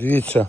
Дивіться,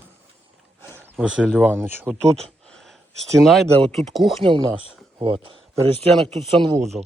Василь Іванович, отут стіна йде, отут кухня у нас. От. Перестінок тут санвузол.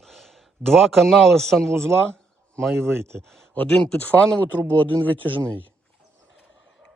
Два канали з санвузла має вийти. Один під фанову трубу, один витяжний.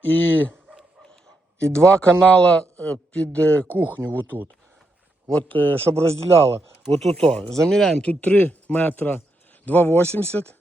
І, і два канала е, під е, кухню отут. От, е, щоб розділяло. Отут. Заміряємо, тут 3 метра 2,80,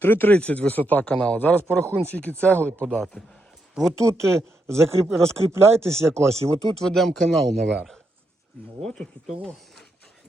3,30 висота каналу. Зараз порахуємо, скільки цегли подати. Отут е, закріп... розкріпляйтесь якось, і отут ведемо канал наверх. Ну от тут того.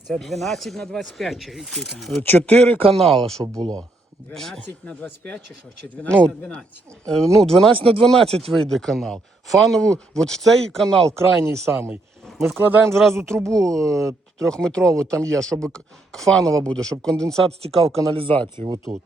Це 12 на 25 чи який там? Е, Чотири канали, щоб було. 12 на 25 чи що? Чи 12 Ну, на 12? Е, Ну, 12 на 12 вийде канал. Фанову, от в цей канал, крайній самий, ми вкладаємо зразу трубу е, трьохметрову, там є, щоб к- фанова буде, щоб конденсат стікав в каналізацію отут.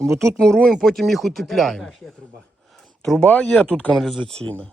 Бо тут муруємо, потім їх утепляємо. Яка ж є труба? Труба є тут каналізаційна.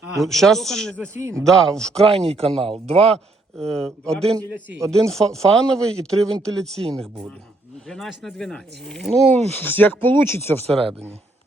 А, От ну, щас- каналізаційна. Да, в крайній канал. Два, е, один, вентиляційні. один фа- фановий і три вентиляційних буде. Ну, 12 на 12. Ну, як вийде всередині.